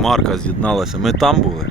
хмарка з'єдналася. Ми там були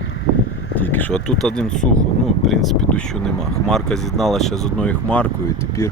тільки що, а тут один сухо. Ну, в принципі, дощу нема. Хмарка з'єдналася з одною хмаркою і тепер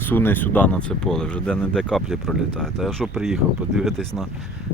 суне сюди на це поле, вже де-не-де каплі пролітають. А я що приїхав подивитись на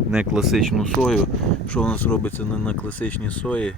не класичну сою. Що у нас робиться не на класичній сої?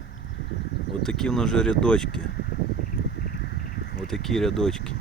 Отакі в нас вже рядочки. Отакі рядочки.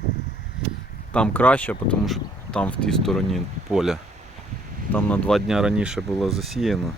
Там краще, тому що там в тій стороні поля. Там на два дні раніше було засіяно.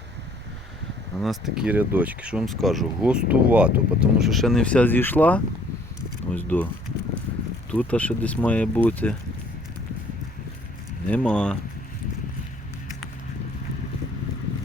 У нас такі рядочки. Що вам скажу? Густувато, тому що ще не вся зійшла. Ось до. Тут ще десь має бути. Нема.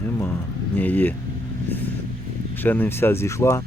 Нема. Ні, є. Ще не вся зійшла.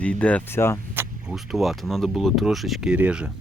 Зійде вся густувато. Треба було трошечки реже.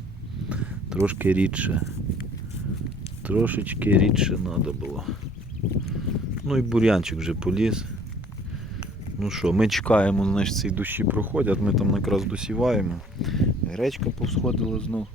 Трошки рідше. Трошечки рідше треба було. Ну і бур'янчик вже поліз. Ну що, ми чекаємо, значить ці душі проходять, ми там якраз досіваємо. Гречка повсходила знов.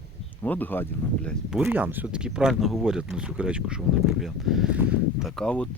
От гадіна, блядь. Бур'ян, все-таки правильно говорять на цю гречку, що вона бур'ян. Така от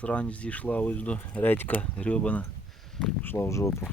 срань зійшла ось до редька грьобана. Пішла в жопу.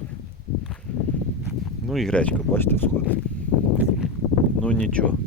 Ну і гречка, бачите, всходить. Ну нічого.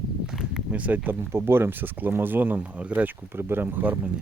Ми сьогодні там поборемося з кламазоном, а гречку приберемо Хармоні.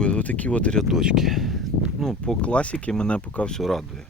І буде отакі от рядочки. Ну, по класіки мене поки все радує.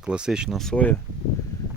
Класична соя,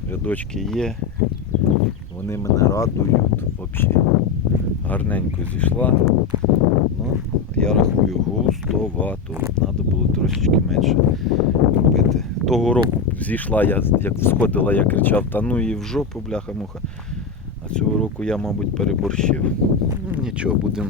рядочки є. Вони мене радують взагалі. Гарненько зійшла. Ну, я рахую густовато. Треба було трошечки менше робити. Того року зійшла, я як сходила, я кричав, та ну і в жопу бляха-муха. А цього року я, мабуть, переборщив. Ну, нічого, будемо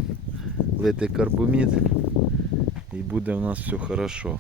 лити карбомід буде в нас все хорошо.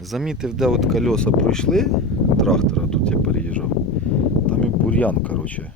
Замітив, де от колеса пройшли трактора, тут я переїжджав. Там і бур'ян, коротше.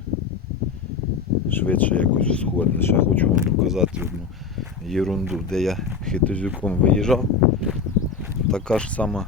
Швидше якось сходить. Ще хочу вам показати одну єрунду, де я хитозюком виїжджав. Така ж сама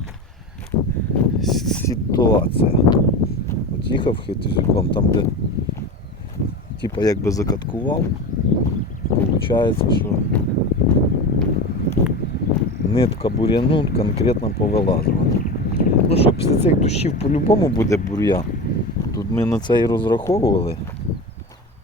ситуація. От їхав хитозюком, там де типа якби закаткував. Получається, що нитка бур'яну конкретно повилазила. Ну що, після цих дощів по-любому буде бур'ян. Тут ми на це і розраховували.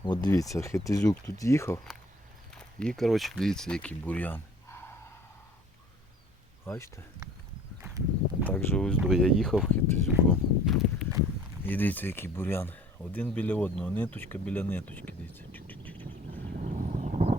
От дивіться, хитизюк тут їхав. І коротше дивіться який бур'ян. Бачите? Так же ось до я їхав хитизюком. І дивіться який бур'ян. Один біля одного, ниточка біля ниточки, дивіться.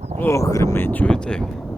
Ох, гримить, чуєте? як?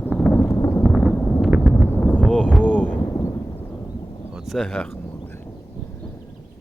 Ого! Оце гехнуло. бля.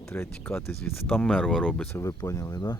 Треба тікати звідси. Там мерва робиться, ви поняли, да?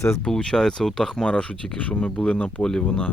Це виходить ота хмара, що тільки що ми були на полі, вона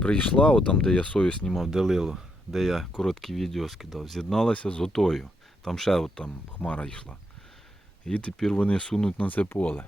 прийшла, отам, де я сою знімав, де лило, де я короткі відео скидав, з'єдналася з отою. Там ще от там хмара йшла. І тепер вони сунуть на це поле.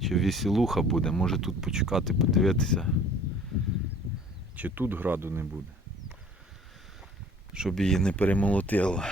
Чи веселуха буде, може тут почекати, подивитися, чи тут граду не буде. Щоб її не перемолотило.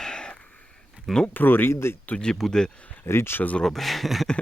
Ну, прорідить, тоді буде рідше зробить.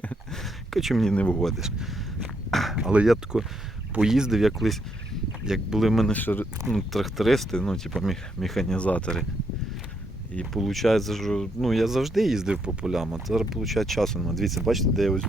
Качу мені не вгодиш. Але я тако поїздив, я колись, як були в мене ще ну, трактористи, ну, типу мех- механізатори. І виходить, що ну, я завжди їздив по полям, а зараз виходить часу нема. Дивіться, бачите, де я ось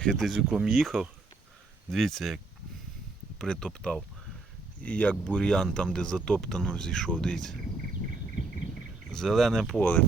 хитизюком їхав. Дивіться, як притоптав. І як бур'ян там, де затоптано, зійшов, дивіться. Зелене поле.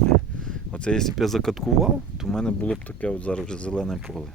Оце якщо б я закаткував, то в мене було б таке от зараз вже зелене поле.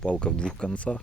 Палка в двох кінцях.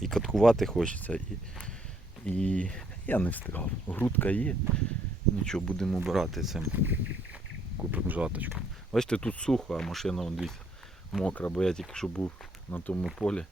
І каткувати хочеться. І, і я не встигав. Грудка є. Нічого, будемо брати цим. Купимо жаточку. Бачите, тут сухо, а машина вон, дивіться, мокра, бо я тільки що був на тому полі.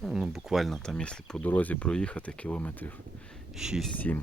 Ну, ну буквально там, якщо по дорозі проїхати, кілометрів 6-7.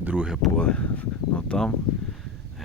Друге поле. Ну там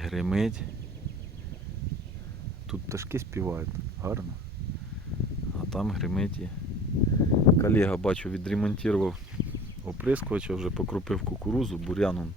гримить. Тут пташки співають, гарно. А там гримить і колега бачу відремонтував оприскувача, вже покропив кукурузу, бур'яном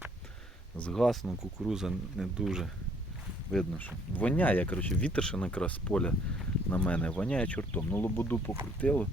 згас, но кукуруза не дуже видно, що воняє, коротше, вітер ще накраз з поля на мене, воняє чортом. Ну лободу покрутило.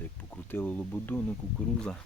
Як покрутило. лобуду, не кукуруза.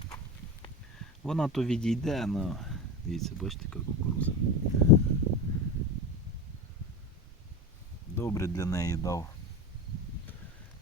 Вона то відійде, але дивіться, бачите, яка кукуруза. Добре для неї дав.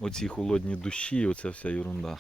Оці холодні душі, оця вся ерунда.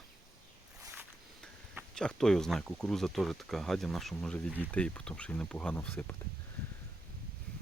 Ча хто його знає, кукуруза теж така гадіна, що може відійти і потім ще й непогано всипати.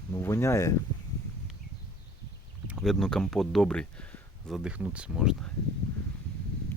Ну воняє. Видно компот добрий, задихнутися можна.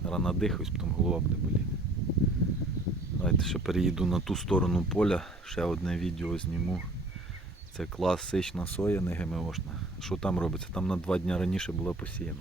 Рано дихаюсь, потім голова буде боліти. Давайте ще переїду на ту сторону поля, ще одне відео зніму. Це класична соя, не ГМОшна. Що там робиться? Там на два дні раніше була посіяна.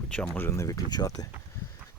Хоча може не виключати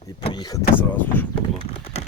і поїхати зразу, щоб було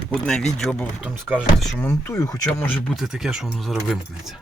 одне відео, бо потім скажете, що монтую, хоча може бути таке, що воно зараз вимкнеться.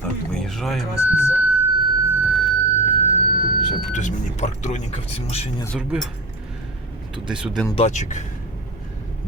Так, виїжджаємо. Ще хтось мені парктроніка в цій машині зробив. Тут десь один датчик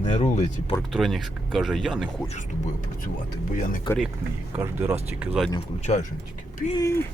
не рулить і парктронік каже, я не хочу з тобою працювати, бо я не коректний. Кожен раз тільки задню включаєш, він тільки пі.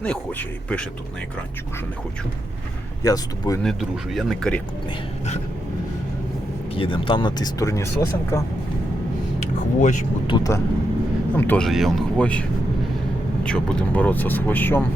Не хоче і пише тут на екранчику, що не хочу. Я з тобою не дружу, я не коректний. Їдемо. Там на тій стороні сосенка. Хвощ, отут. Там теж є он хвощ. Що, будемо боротися з хвощом.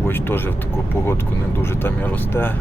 Хвощ теж в таку погодку не дуже там і росте.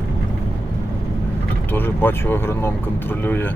Тут теж бачу агроном контролює.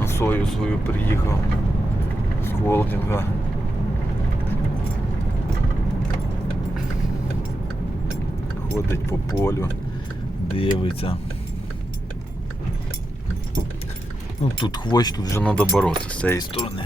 На сою свою приїхав з холдинга. Ходить по полю, дивиться. Ну тут хвощ, тут вже треба боротися з цієї сторони.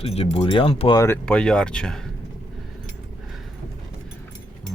Тоді бур'ян поярче.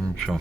Нічого.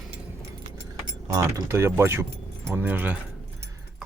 А, тут я бачу, вони вже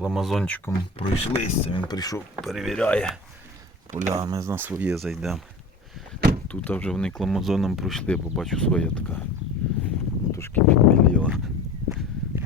кламазончиком пройшлися. Він прийшов, перевіряє поля, ми на своє зайдемо. Тут вже вони кламазоном пройшли, бо бачу своя така трошки підбіліла.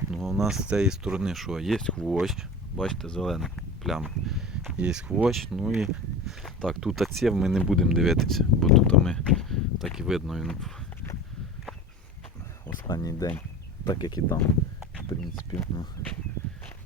Ну а у нас з цієї сторони що? Є хвощ, бачите, зелена пляма. Є хвощ, ну і так, тут оців ми не будемо дивитися, бо тут ми так і видно він останній день, так як і там, в принципі, ну,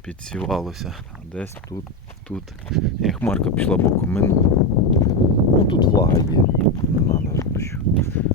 підсівалося. А десь тут, тут. Як хмарка пішла боком минула. Ну тут влага є, не треба дощу.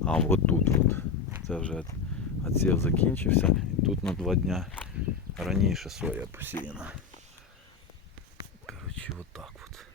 А от тут от. Це вже оців закінчився і тут на два дня раніше соя посіяна. Коротше, отак от.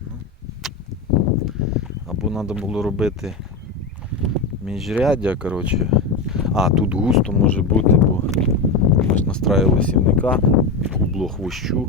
Ну. Або треба було робити міжряддя, коротше. А, тут густо може бути, бо ж настраювали сівника, кубло хвощу.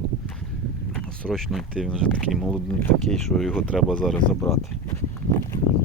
Срочно йти, він вже такий молодий такий, що його треба зараз забрати.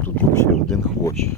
Тут взагалі один хвощ.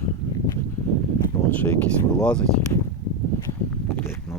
Вон ще якийсь вилазить.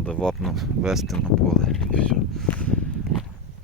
Треба вапно вести на поле і все.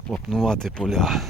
Вапнувати поля.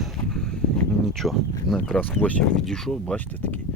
Ну нічого, він якраз хвощик відійшов, бачите такий.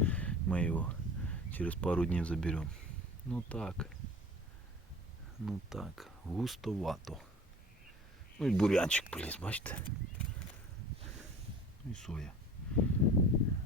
Ми його через пару днів заберемо. Ну так. Ну так, густовато. Ну і бурянчик поліз, бачите? Ну і соя.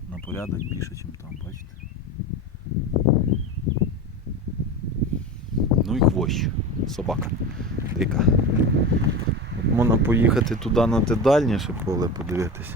На порядок більше, ніж там, бачите? Ну і хвощ. Собака. Дика. От можна поїхати туди на те дальніше поле подивитись.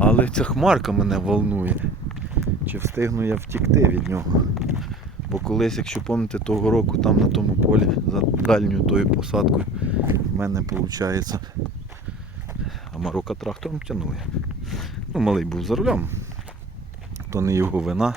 Але ця хмарка мене волнує. Чи встигну я втікти від нього? Бо колись, якщо пам'ятаєте, того року там на тому полі за дальньою тою посадкою в мене виходить. А Марока трактором тягнули. Ну, малий був за рулем. То не його вина.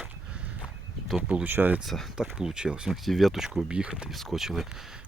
То виходить, так вийшло. Він хотів віточку об'їхати і вскочили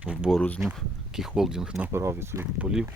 в борозню. Який холдинг набирав від своїх полів.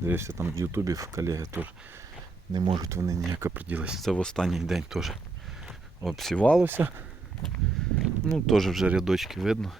Дивився там в Ютубі колеги теж не можуть вони ніяк приділитися. Це в останній день теж обсівалося. Ну, теж вже рядочки видно.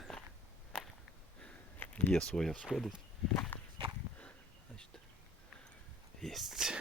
Є своя всходить. Єсть.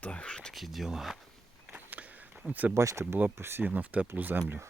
Так, що такі діла. Ну, Це, бачите, була посіяна в теплу землю.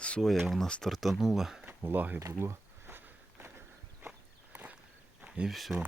Соя вона стартанула, влаги було. І все.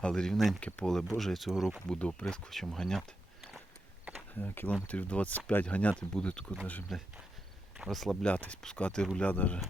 Але рівненьке поле, боже, я цього року буду оприскувачем ганяти. Е, Кілометрів 25 ганяти буду тако навіть, блядь, розслаблятись, пускати руля даже.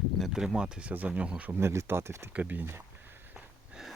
Не триматися за нього, щоб не літати в тій кабіні.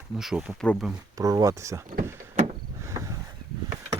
Ну що, попробуємо прорватися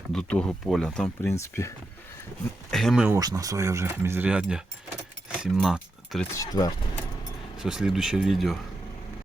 до того поля. Там, в принципі, ГМОшна своє вже міжряддя 17, 34. Все, слідуще відео.